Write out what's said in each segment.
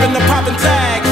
flipping the popping tags.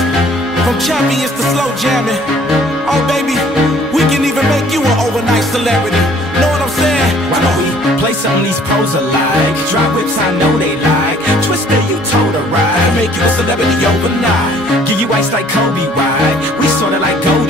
From champions to slow jamming. Oh, baby, we can even make you an overnight celebrity. Know what I'm saying? Why don't we play something these pros alike? like? Dry whips, I know they like. Twista, you told a ride. Make you a celebrity overnight. Give you ice like Kobe White. We sorta like gold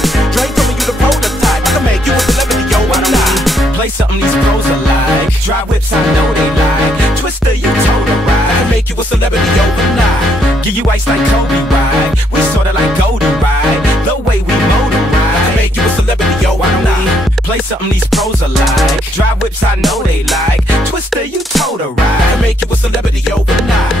Play something these pros are like. Dry whips, I know they like. Twista, you told a ride. Make you a celebrity overnight. Give you ice like Kobe, right? We sorta like Goldie, right? The way we motoride Make you a celebrity overnight. Play something these pros are like. Dry whips, I know they like. Twista, you told a ride. Make you a celebrity overnight.